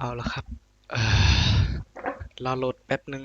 เอาละครับเอ่อรอโหลดแป๊บหนึ่ง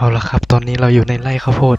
เอาละครับ ตอนนี้เราอยู่ในไร่ข้าวโพด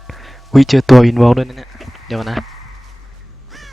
วิเจอตัวอินวอลด้วยนะเนี่ยเดี๋ยวนะ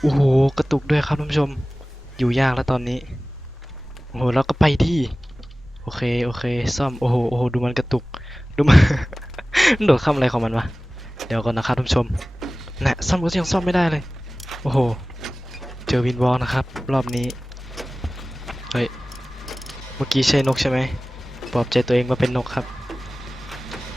โอ้โห กระตุกด้วยครับท่านผู้ชม อยู่ยากแล้วตอนนี้ โอ้โหแล้วก็ไปที่ โอเค โอเค ซ่อม โอ้โห โอ้โห ดูมันกระตุก ดูมัน โดดข้ามอะไรของมันวะ เดี๋ยวก่อนนะครับท่านผู้ชมนะซ่อมก็ยังซ่อมไม่ได้เลย โอ้โห เจอวินวอลนะครับ รอบนี้ เฮ้ย เมื่อกี้ใช่นกใช่ไหมปลอบใจตัวเองว่าเป็นนกครับ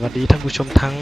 วัสดีท่านผู้ชมทั้ง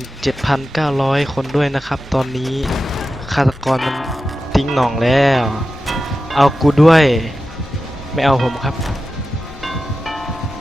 37,900 คนด้วยนะครับ ตอนนี้ฆาตกรมันติ้งหน่องแล้ว เอากูด้วย ไม่เอาผมครับ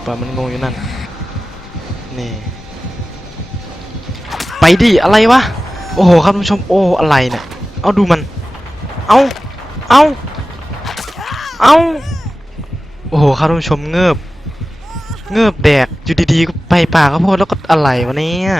ปล่อยมันงงอยู่นั่น นี่ ไปดิอะไรวะ โอ้โหครับท่านผู้ชมโอ้อะไรเนี่ย เอาดูมัน เอาเอาเอาโอ้โหครับท่านผู้ชมเงือบ เงือบแดกอยู่ดีๆก็ไปป่าข้าวโพดแล้วก็อะไรวะเนี่ย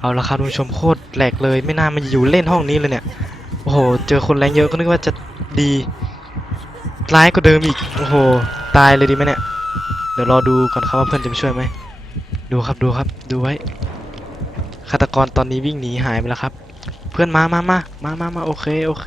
เอาละครับคุณผู้ชมโคตรแหลกเลย ไม่น่ามาอยู่เล่นห้องนี้เลยเนี่ยโอ้โหเจอคนแรงเยอะก็นึกว่าจะดีร้ายกว่าเดิมอีกโอ้โหตายเลยดีไหมเนี่ยเดี๋ยวรอดูก่อนครับว่าเพื่อนจะมาช่วยไหมดูครับดูครับดูไว้ฆาตกรตอนนี้วิ่งหนีหายไปแล้วครับ เพื่อนมามามามามามาโอเคโอเค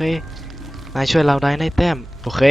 นายช่วยเราได้ในแต้มโอเค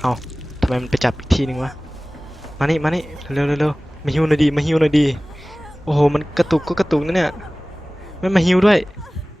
เอาทำไมมันไปจับอีกทีนึงวะ มานี่มานี่เร็วเร็วเร็วมาฮิวหน่อยดีมาฮิวหน่อยดีโอ้โหมันกระตุกก็กระตุกนะเนี่ยไม่มาฮิวด้วย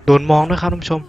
โดนมองด้วยครับท่านผู้ชม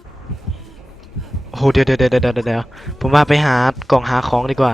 โอ้โหเดี๋ยวเดี๋ยวเดี๋ยวเดี๋ยวเดี๋ยวผมว่าไปหากล่องหาของดีกว่า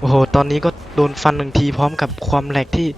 โอ้โหตอนนี้ก็โดนฟันหนึ่งทีพร้อมกับความแหลกที่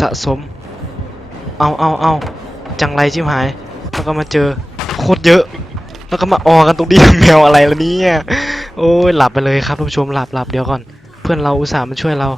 สะสม เอาเอาเอาจังไรชิบหาย แล้วก็มาเจอโคตรเยอะ แล้วก็มาออกันตรงนี้แมวอะไรล่ะเนี่ยโอ้ยหลับไปเลยครับท่านผู้ชมหลับหลับเดี๋ยวก่อน เพื่อนเราอุตส่าห์มาช่วยเรา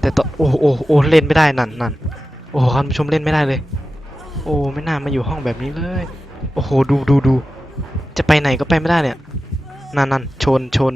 แต่ตอโอ้โอ้โหโอ้เล่นไม่ได้นั่นนั่นโอ้โหท่านผู้ชมเล่นไม่ได้เลย โอ้ไม่น่ามาอยู่ห้องแบบนี้เลย โอ้โหดูดูดูจะไปไหนก็ไปไม่ได้เนี่ยนั่นนั่นชนชน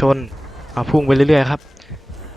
ชนเอาพุ่งไปเรื่อยๆครับ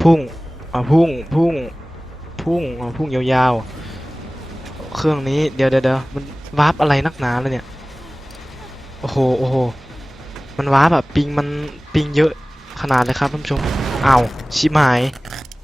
พุ่งเอาพุ่งพุ่งพุ่งเอาพุ่งยาวๆ เครื่องนี้เดี๋ยวเดี๋ยวมันวาร์ปอะไรนักหนาเลยเนี่ยโอ้โหโอ้โหมันวาร์ปแบบปิงมันปิงเยอะขนาดเลยครับท่านผู้ชมเอาชิบหาย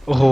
โอ้โห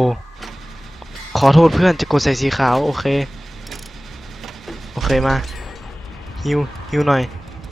ขอโทษเพื่อนจะกดใส่สีขาว โอเค โอเคมาฮิวฮิวหน่อย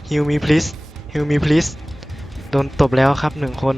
ฮิวมี please ฮิวมี please โดนตบแล้วครับหนึ่งคน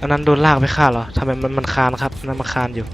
อันนั้นโดนลากไปฆ่าเหรอทำไมมันมันคานครับนั่นมันคานอยู่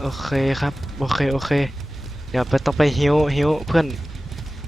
โอเคครับ โอเค โอเค เดี๋ยวไปต้องไปฮิวฮิวเพื่อน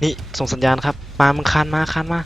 นี่ส่งสัญญาณครับ มา มึงคานมาคานมา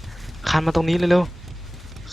คานมาตรงนี้เร็วๆ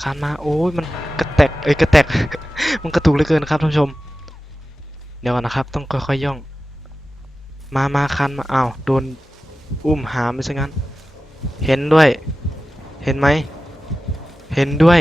คานมาโอ้ยมันกระแตกเอ้ยกระแตก มันกระตุกเหลือเกินครับท่านผู้ชม เดี๋ยวก่อนนะครับ ต้องค่อยๆย่อง มามาคานมาอ้าวโดนอุ้มหามไปซะงั้น เห็นด้วย เห็นไหม เห็นด้วย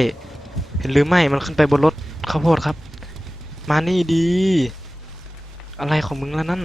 เห็นหรือไม่มันขึ้นไปบนรถข้าวโพดครับ มานี่ดี อะไรของมึงแล้วนั่น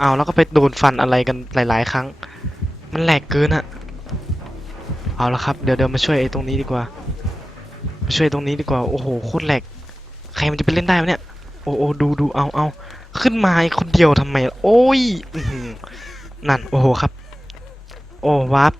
อ้าวแล้วก็ไปโดนฟันอะไรกันหลาย ๆ ครั้ง มันแหลกเกินอะเอาละครับ เดี๋ยวเดี๋ยวมาช่วยไอ้ตรงนี้ดีกว่า ช่วยตรงนี้ดีกว่า โอ้โห โคตรแหลก ใครมันจะไปเล่นได้วะเนี่ย โอ้โอ้ดูดูเอาเอาขึ้นมาคนเดียวทำไม โอ้ยนั่น โอ้โหครับ โอ้วาร์ป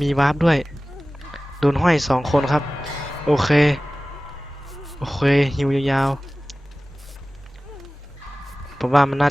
มีวาร์ปด้วย โดนห้อยสองคนครับ โอเค โอเคฮิวยาวๆผมว่ามันน่า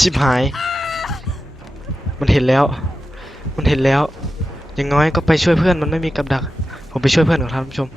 ชิบหาย มันเห็นแล้ว มันเห็นแล้ว อย่างน้อยก็ไปช่วยเพื่อนมันไม่มีกับดัก ผมไปช่วยเพื่อนของท่านผู้ชม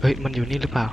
เฮ้ย มันอยู่นี่หรือเปล่า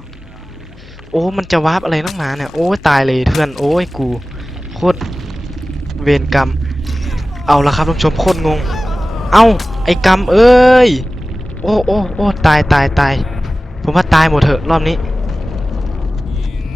โอ้ มันจะวาร์ปอะไรนักหนาเนี่ย โอ้ตายเลยเพื่อน โอ้ยกู โคตรเวรกรรม เอาละครับท่านผู้ชมโคตรงง เอ้า ไอ้กรรมเอ้ย โอ้โอ้โอ้ตายตายตาย ผมว่าตายหมดเถอะรอบนี้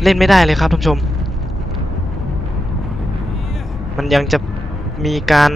เล่นไม่ได้เลยครับท่านผู้ชม มันยังจะมีการ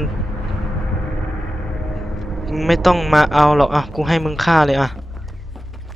ไม่ต้องมาเอาหรอกอะ กูให้มึงฆ่าเลยอะ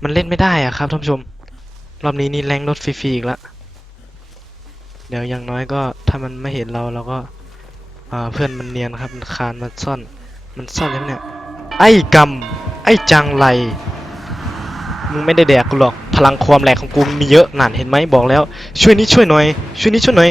มันเล่นไม่ได้อะครับท่านผู้ชม รอบนี้นี่แรงรถฟรีๆอีกแล้วดี๋ยวอย่างน้อยก็ถ้ามันไม่เห็นเราเราก็เพื่อนมันเนียนครับ มันคานมันซ่อน มันซ่อนยังเนี่ย ไอ้กำไอ้จังไรมึงไม่ได้แดกกูหรอก พลังความแรงของกูมีเยอะนั่นเห็นไหมบอกแล้ว ช่วยนี้ช่วยหน่อย ช่วยนี้ช่วยหน่อย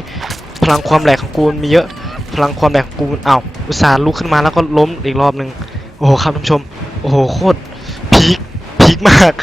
พลังความแรงของกูมีเยอะ พลังความแรงของกูมันอ้าอุตส่าห์ลุกขึ้นมาแล้วก็ล้มอีกรอบหนึ่งโอ้โหครับท่านผู้ชม โอ้โหโคตรพีคพีคมาก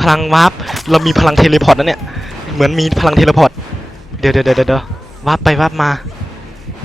พลังวาร์ปเรามีพลังเทเลพอร์ตนะเนี่ย เหมือนมีพลังเทเลพอร์ต เดี๋ยวเดี๋ยวเดี๋ยวเดี๋ยววาร์ปไปวาร์ปมา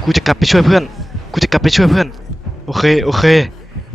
กูจะกลับไปช่วยเพื่อน กูจะกลับไปช่วยเพื่อน โอเคโอเค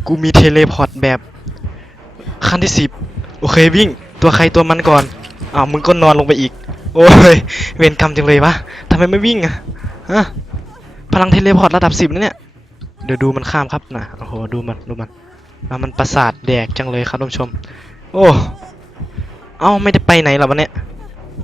กูมีเทเลพอร์ตแบบขั้นที่สิบโอเควิ่ง ตัวใครตัวมันก่อน อ้าวมึงก็นอนลงไปอีก โอ้ย เวรกรรมจังเลยวะทำไมไม่วิ่งอะฮะ พลังเทเลพอร์ตระดับสิบนะเนี่ย เดี๋ยวดูมันข้ามครับนะโอ้โห ดูมัน ดูมัน มันประสาทแดกจังเลยครับท่านผู้ชม โอ้ เอ้าไม่ได้ไปไหนหรอวะเนี่ย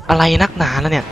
อะไรนักหนาแล้วเนี่ย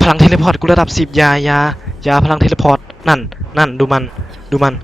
พลังเทเลพอร์ตกูระดับสิบยายายาพลังเทเลพอร์ตนั่นนั่นดูมันดูมัน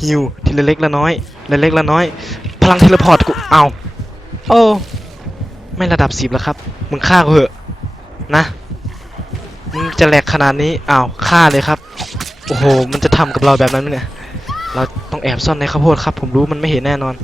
ฮิวทีละเล็กละน้อยละเล็กละน้อย พลังเทเลพอร์ตกูเอาโอ้ไม่ระดับสิบแล้วครับมึงฆ่ากูเหอะนะมึงจะแหลกขนาดนี้อ้าวฆ่าเลยครับโอ้โหมันจะทำกับเราแบบนั้นไหมเนี่ยเราต้องแอบซ่อนในข้าวโพดครับ ผมรู้มันไม่เห็นแน่นอน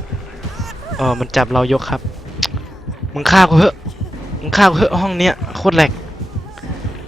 เออมันจับเรายกครับ มึงฆ่ากูเหอะมึงฆ่ากูเหอะห้องเนี้ยโคตรแหลก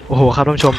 โอ้โหครับท่านผู้ชม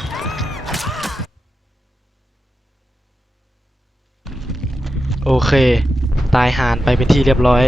โอเค ตายหานไปเป็นที่เรียบร้อย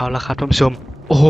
เอาละครับท่านผู้ชม โอ้โห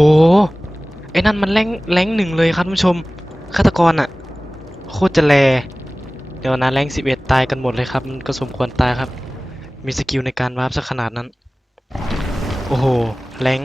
ไอ้นั่นมันแรงแรงหนึ่งเลยครับท่านผู้ชม ฆาตกรอะโคตรจะแล เดี๋ยวนะแรงสิบเอ็ดตายกันหมดเลยครับ มันก็สมควรตายครับ มีสกิลในการวาร์ปสักขนาดนั้น โอ้โห แรง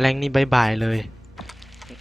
แรงนี่บายบายเลย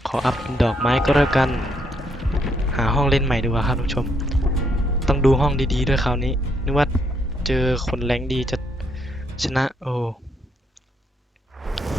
ขออัพดอกไม้ก็แล้วกัน หาห้องเล่นใหม่ดีกว่าครับท่านผู้ชม ต้องดูห้องดีๆด้วยคราวนี้ นึกว่าเจอคนแรงดีจะชนะ โอ้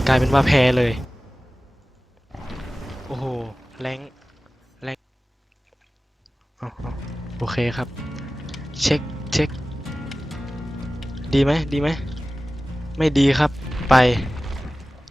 กลายเป็นว่าแพ้เลย โอ้โห แรงแรงโอเคครับ เช็คเช็ค ดีไหมดีไหม ไม่ดีครับ ไป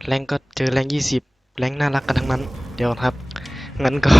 แรงก็เจอแรงยี่สิบแรงน่ารักกันทั้งนั้น เดี๋ยวครับ งั้นก็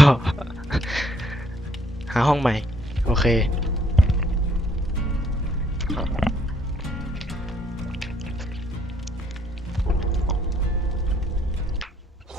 หาห้องใหม่ โอเค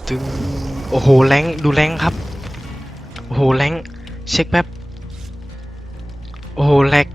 ตึงโอ้โหแรงดูแรงครับ โอ้โหแรงเช็คแป๊บ โอ้โหแลก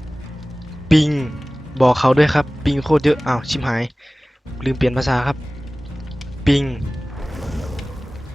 ปิง บอกเขาด้วยครับ ปิงโคตรเยอะ อ้าว ชิมหาย ลืมเปลี่ยนภาษาครับ ปิง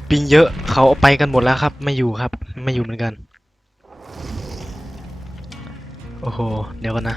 ปิงเยอะเขาเอาไปกันหมดแล้วครับ ไม่อยู่ครับ ไม่อยู่เหมือนกัน โอ้โห เดี๋ยวกันนะ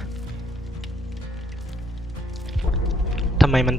ทำไมมัน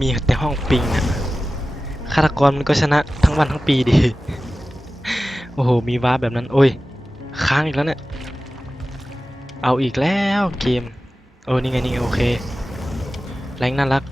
มีแต่ห้องปิงเนี่ย ฆาตกรมันก็ชนะทั้งวันทั้งปีดี โอ้โห มีวาร์ปแบบนั้น โอ้ย ค้างอีกแล้วเนี่ย เอาอีกแล้วเกม โอ้นี่ไงนี่ไงโอเค แรงน่ารัก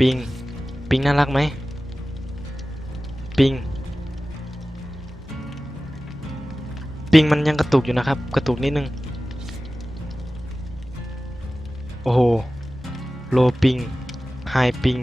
ปิง ปิงน่ารักไหม ปิง ปิงมันยังกระตุกอยู่นะครับ กระตุกนิดนึง โอ้โห โลปิง ไฮปิง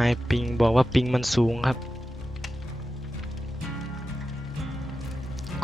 ไฮปิงบอกว่าปิงมันสูงครับ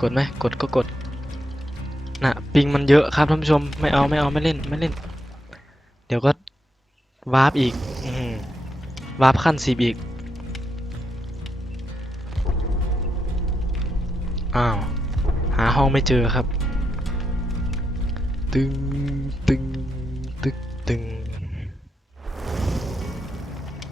กดไหมกดก็กดน่ะปิงมันเยอะครับท่านผู้ชมไม่เอาไม่เอาไม่เล่นไม่เล่น เดี๋ยวก็วาร์ปอีกอวาร์ปขั้นสิบอีก อ้าว หาห้องไม่เจอครับ ตึงตึงตึกตึง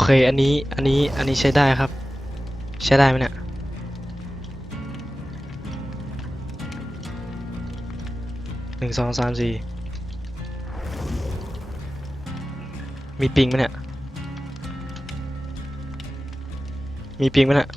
เคอันนี้อันนี้อันนี้ใช้ได้ครับ ใช้ได้ไหมเนี่ยหนึ่งสองสามสี่มีปิงไหมเนี่ยมีปิงไหมเนี่ย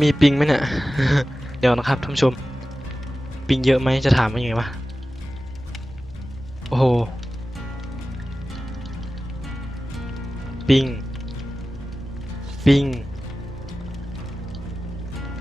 มีปิงไหมเนี่ยเดี๋ยวนะครับท่านผู้ชม ปิงเยอะไหมจะถามว่ายังไงวะโอ้โห ปิงปิง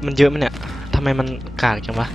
มันเยอะไหมเนี่ยทำไมมันกากจังวะ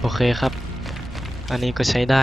โอเคครับ อันนี้ก็ใช้ได้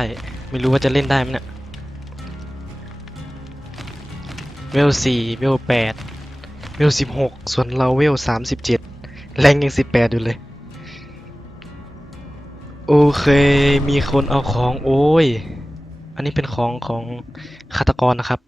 ไม่รู้ว่าจะเล่นได้ไหมเนี่ย เวลสี่เวลแปดเวลสิบหกส่วนเราเวลสามสิบเจ็ดแรงยังสิบแปดอยู่เลย โอเค มีคนเอาของโอ้ย อันนี้เป็นของของฆาตกรนะครับ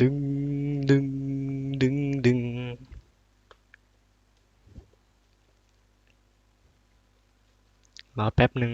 ดึงดึงดึงดึงรอแป๊บหนึ่ง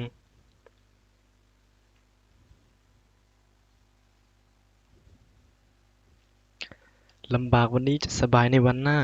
ลำบากวันนี้จะสบายในวันหน้า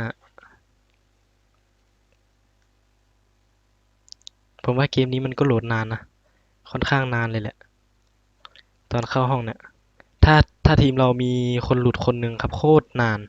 ผมว่าเกมนี้มันก็โหลดนานนะ ค่อนข้างนานเลยแหละ ตอนเข้าห้องเนี่ย ถ้าทีมเรามีคนหลุดคนหนึ่งครับโคตรนาน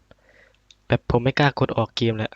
แบบผมไม่กล้ากดออกเกมเลย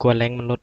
กลัวแรงมันลด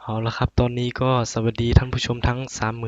เอาละครับ ตอนนี้ก็สวัสดีท่านผู้ชมทั้ง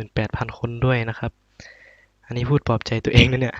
38,000 คนด้วยนะครับ อันนี้พูดปลอบใจตัวเองนะเนี่ย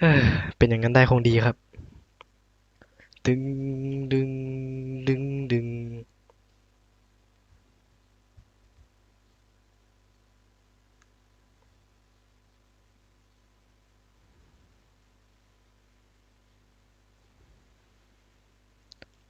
เออเป็นอย่างนั้นได้คงดีครับ ดึงดึงดึงดึง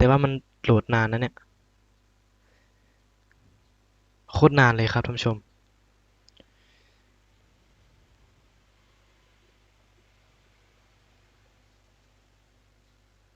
แต่ว่ามันโหลดนานนะเนี่ย โคตรนานเลยครับท่านผู้ชม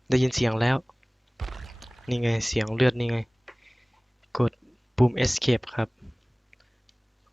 ได้ยินเสียงแล้ว นี่ไงเสียงเลือดนี่ไง กดปุ่ม escape ครับ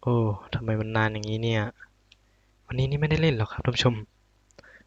โอ้ทำไมมันนานอย่างนี้เนี่ย วันนี้นี่ไม่ได้เล่นหรอกครับท่านผู้ชม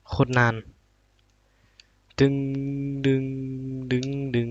โคตรนาน ดึงดึงดึงดึง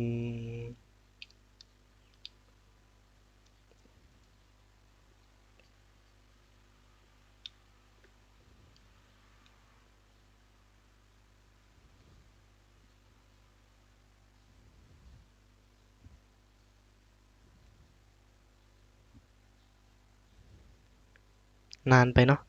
นานไปเนาะ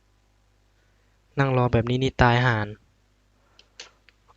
นั่งรอแบบนี้นี่ตายห่าน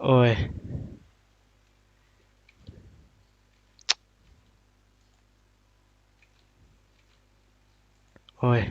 โอ้ย โอ้ย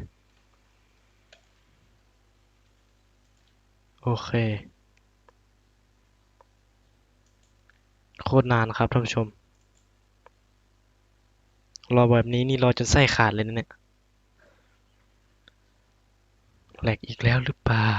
โอเค โคตรนานครับท่านผู้ชม รอแบบนี้นี่รอจนไส้ขาดเลยนะเนี่ยแหลกอีกแล้วหรือเปล่า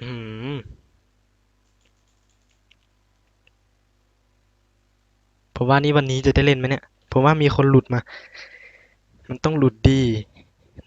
อืม ผมว่านี่วันนี้จะได้เล่นไหมเนี่ย ผมว่ามีคนหลุดมา มันต้องหลุดดี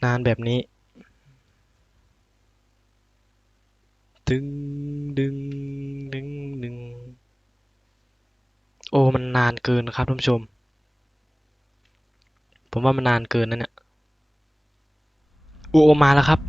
นานแบบนี้ ดึงดึงดึงดึง โอ้มันนานเกินครับท่านผู้ชม ผมว่ามันนานเกินนะเนี่ยโอ้โอมาแล้วครับ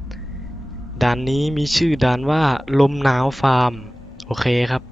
ด่านนี้มีชื่อด่านว่าลมหนาวฟาร์ม โอเคครับ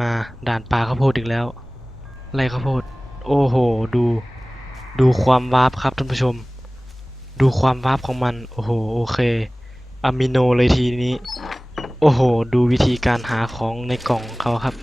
มาด่านปลาข้าวโพดอีกแล้ว ไรข้าวโพดโอ้โห ดู ดูความวาร์ปครับท่านผู้ชม ดูความวาร์ปของมัน โอ้โห โอเคอะมิโนเลยทีนี้ โอ้โห ดูวิธีการหาของในกล่องเขาครับ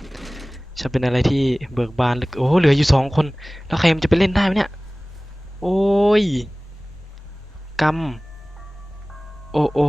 จะเป็นอะไรที่เบิกบานเลือโอ้โหเหลืออยู่สองคน แล้วใครมันจะไปเล่นได้ไหมเนี่ย โอ้ยกำโอ้โอ้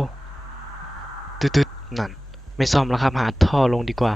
ตืดๆนั่น ไม่ซ่อมแล้วครับ หาท่อลงดีกว่า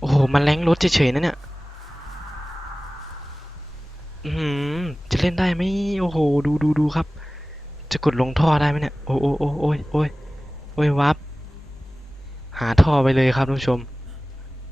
โอ้โห มันแรงรถเฉยๆนะเนี่ย อือหือจะเล่นได้ไหมโอ้โห ดูดูดูครับ จะกดลงท่อได้ไหมเนี่ย โอ้โอ้โอ้โอ้ยโอ้ยโอ้ยวับ หาท่อไปเลยครับท่านผู้ชม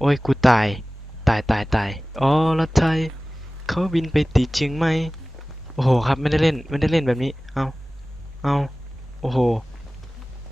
โอ้ย กูตาย ตายตายตายอ๋อละไทยเขาบินไปติดเชียงใหม่ โอ้โหครับไม่ได้เล่นไม่ได้เล่นแบบนี้ เอาเอาโอ้โห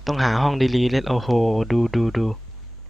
ต้องหาห้องดีๆเล่น โอ้โห ดูดูดู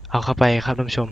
เอาเข้าไปครับท่านผู้ชม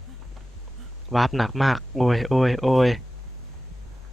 วาร์ปหนักมาก โอ้ยโอ้ยโอ้ย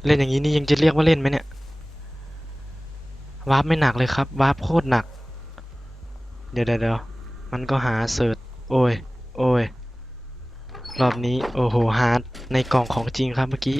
เล่นอย่างนี้นี่ยังจะเรียกว่าเล่นไหมเนี่ยวาร์ปไม่หนักเลยครับวาร์ปโคตรหนัก เดี๋ยวเดี๋ยวมันก็หาเสิร์ชโอ้ย โอ้ย รอบนี้โอ้โหหาร์ดในกล่องของจริงครับเมื่อกี้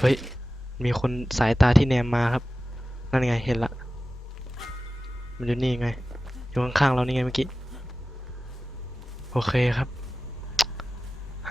เฮ้ย มีคนสายตาที่แนมมาครับ นั่นไงเห็นละ มันอยู่นี่ไง อยู่ข้างๆเรานี่ไงเมื่อกี้ โอเคครับ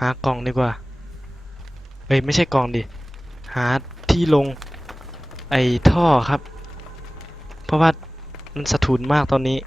หากล่องดีกว่า เอ้ยไม่ใช่กล่องดิ หาที่ลงไอ้ท่อครับ เพราะว่ามันสะทุนมากตอนนี้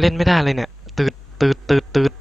เล่นไม่ได้เลยเนี่ยตืดตืดตืดตืด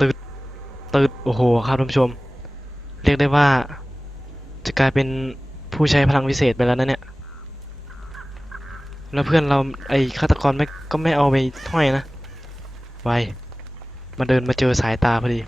ตืดตืดโอ้โหครับท่านผู้ชม เรียกได้ว่า จะกลายเป็นผู้ใช้พลังวิเศษไปแล้วนะเนี่ย แล้วเพื่อนเราไอ้ฆาตกรไม่ก็ไม่เอาไปห้อยนะไวมาเดินมาเจอสายตาพอดี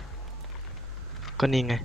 ก็นี่ไง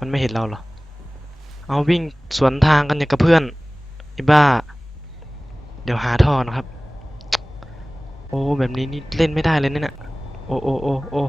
มันไม่เห็นเราเหรอ เอาวิ่งสวนทางกันอย่างกับเพื่อนไอ้บ้า เดี๋ยวหาท่อนะครับ โอ้แบบนี้นี่เล่นไม่ได้เลยเนี่ยโอ้โอ้โอ้โอ้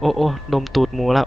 โอ้โอ้ดมตูดหมูแล้ว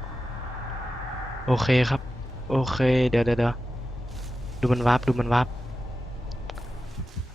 โอเคครับ โอเค เดี๋ยวเดี๋ยวเดี๋ยวดูมันวาร์ปดูมันวาร์ป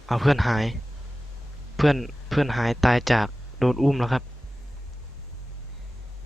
เอาเพื่อนหาย เพื่อนเพื่อนหายตายจากโดนอุ้มแล้วครับ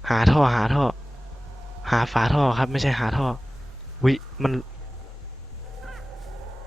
หาท่อหาท่อ หาฝาท่อครับ ไม่ใช่หาท่อวิมัน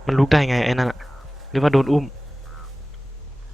มันลุกได้ไงไอ้นั่นอะหรือว่าโดนอุ้ม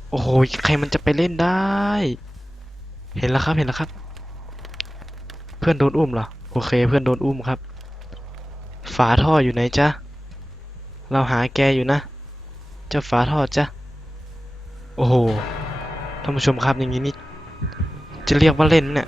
โอ้โหใครมันจะไปเล่นได้ เห็นแล้วครับเห็นแล้วครับ เพื่อนโดนอุ้มเหรอโอเค เพื่อนโดนอุ้มครับ ฝาท่ออยู่ไหนจ๊ะเราหาแกอยู่นะเจ้าฝาท่อจ๊ะโอ้โหท่านผู้ชมครับอย่างนี้นี่จะเรียกว่าเล่นเนี่ย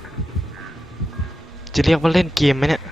จะเรียกว่าเล่นเกมไหมเนี่ย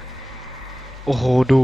โอ้โห ดู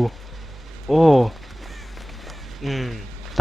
โอ้ อืม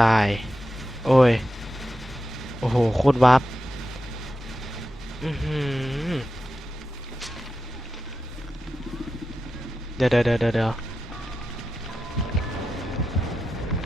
ตาย โอ้ย โอ้โห โคตรวับเดี๋ยวเดี๋ยวเดี๋ยวเดี๋ยว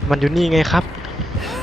มันอยู่นี่ไงครับ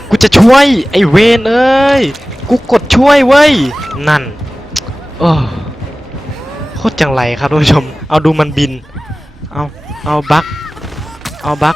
กูจะช่วย ไอเวนเอ้ย กูกดช่วยเว้ย นั่น โอ้ โคตรจังไรครับท่านผู้ชม เอาดูมันบิน เอา เอาบัก เอาบัก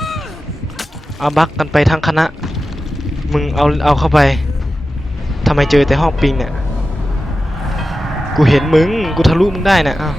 เอาบักกันไปทั้งคณะ มึงเอา เอาเข้าไป ทำไมเจอแต่ห้องปิงเนี่ย กูเห็นมึง กูทะลุมึงได้นะอ้าว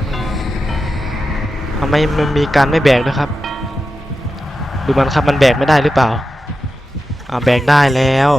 ทำไมมันมีการไม่แบกด้วยครับ ดูมันครับ มันแบกไม่ได้หรือเปล่า อ่าแบกได้แล้ว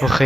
โอเค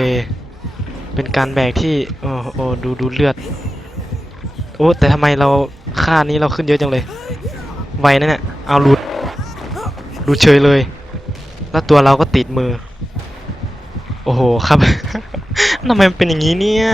เป็นการแบกที่ โอ้โอ้ดูดูเลือด โอ้แต่ทำไมเราค่านี้เราขึ้นเยอะจังเลย ไวนะเนี่ยเอาหลุดหลุดเฉยเลย แล้วตัวเราก็ติดมือ โอ้โหครับ ทำไมมันเป็นอย่างนี้เนี่ย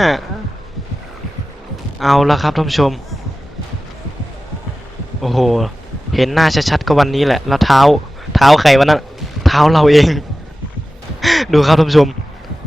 เอาละครับท่านผู้ชม โอ้โห เห็นหน้าชัดๆก็วันนี้แหละ แล้วเท้า เท้าใครวันนั้นเท้าเราเอง ดูครับท่านผู้ชม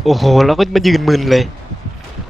โอ้โห แล้วก็มายืนมึนเลย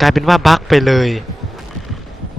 กลายเป็นว่าบั๊กไปเลย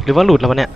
หรือว่าหลุดแล้ววะเนี่ย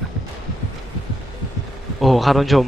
โอ้โหครับท่านผู้ชม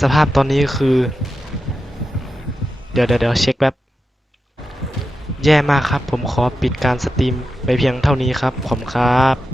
สภาพตอนนี้คือ เดี๋ยวเดี๋ยวเดี๋ยวเช็คแป๊บ แย่มากครับ ผมขอปิดการสตรีมไปเพียงเท่านี้ครับขอบคุณครับ